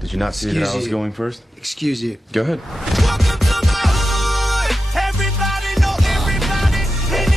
Did you not see that I was going first? Excuse you. Go ahead.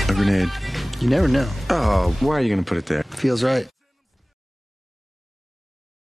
A grenade. You never know. Oh, why are you gonna put it there? Feels right.